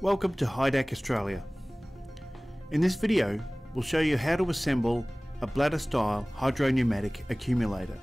Welcome to Hydac Australia. In this video, we'll show you how to assemble a bladder style hydropneumatic accumulator.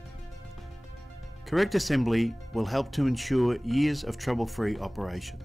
Correct assembly will help to ensure years of trouble-free operation.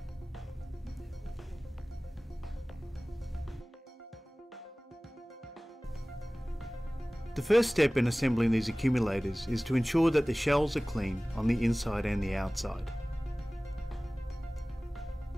The first step in assembling these accumulators is to ensure that the shells are clean on the inside and the outside.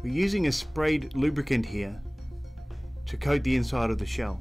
We're using a sprayed lubricant here to coat the inside of the shell.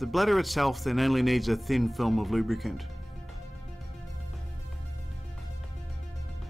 The bladder itself then only needs a thin film of lubricant.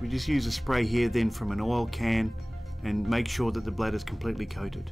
We just use a spray here then from an oil can and make sure that the bladder is completely coated.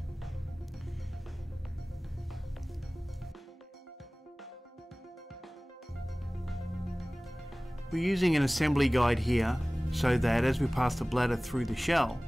We're using an assembly guide here so that as we pass the bladder through the shell,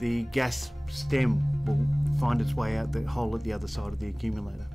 the gas stem will find its way out the hole at the other side of the accumulator.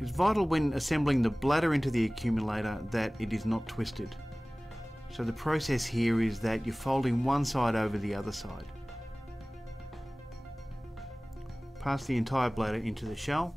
It's vital when assembling the bladder into the accumulator that it is not twisted. So the process here is that you're folding one side over the other side. Pass the entire bladder into the shell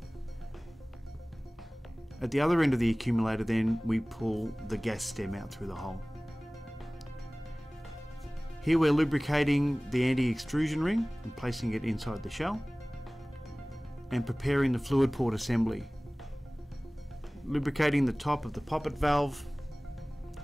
at the other end of the accumulator then we pull the gas stem out through the hole. Here we're lubricating the anti-extrusion ring and placing it inside the shell and preparing the fluid port assembly. Lubricating the top of the poppet valve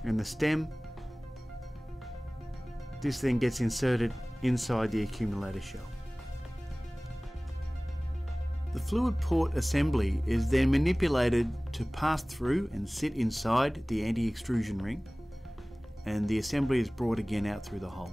and the stem. This then gets inserted inside the accumulator shell. The fluid port assembly is then manipulated to pass through and sit inside the anti-extrusion ring and the assembly is brought again out through the hole.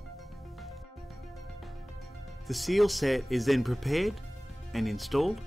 The seal set is then prepared and installed.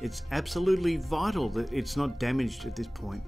It's absolutely vital that it's not damaged at this point.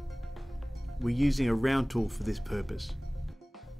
We're using a round tool for this purpose.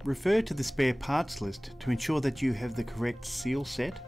Refer to the spare parts list to ensure that you have the correct seal set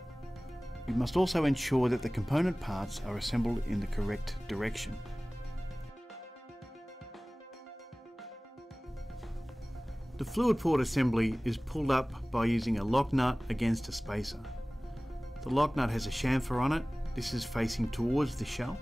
you must also ensure that the component parts are assembled in the correct direction. The fluid port assembly is pulled up by using a lock nut against a spacer. The lock nut has a chamfer on it, this is facing towards the shell.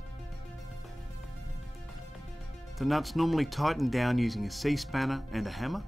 The nuts normally tighten down using a C-spanner and a hammer.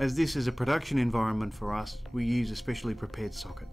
As this is a production environment for us, we use a specially prepared socket.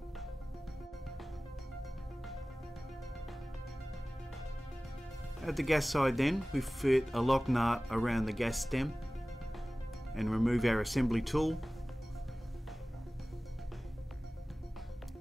At the gas side then, we fit a lock nut around the gas stem and remove our assembly tool.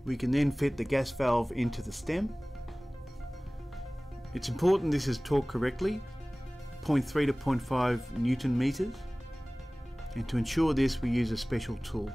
We can then fit the gas valve into the stem. It's important this is torqued correctly, 0.3 to 0.5 newton meters and to ensure this we use a special tool.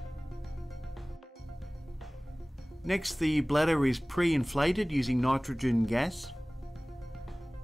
Next the bladder is pre-inflated using nitrogen gas.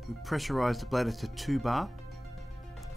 We pressurise the bladder to 2 bar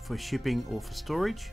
for shipping or for storage.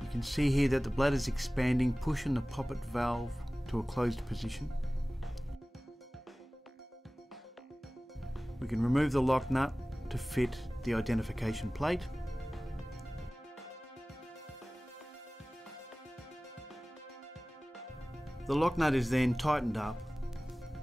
You can see here that the bladder is expanding, pushing the poppet valve to a closed position. We can remove the lock nut to fit the identification plate. The lock nut is then tightened up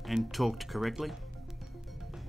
and torqued correctly.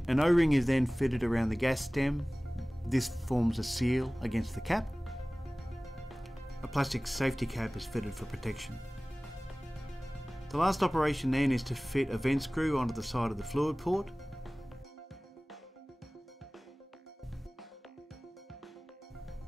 An O-ring is then fitted around the gas stem. This forms a seal against the cap. A plastic safety cap is fitted for protection. The last operation then is to fit a vent screw onto the side of the fluid port.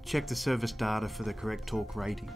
Check the service data for the correct torque rating.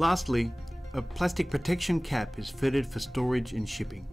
Lastly, a plastic protection cap is fitted for storage and shipping.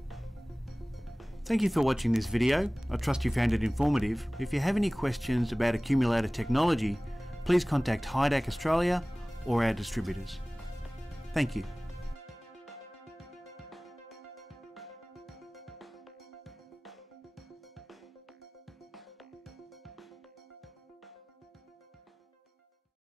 Thank you for watching this video. I trust you found it informative. If you have any questions about accumulator technology, please contact Hydac Australia or our distributors. Thank you.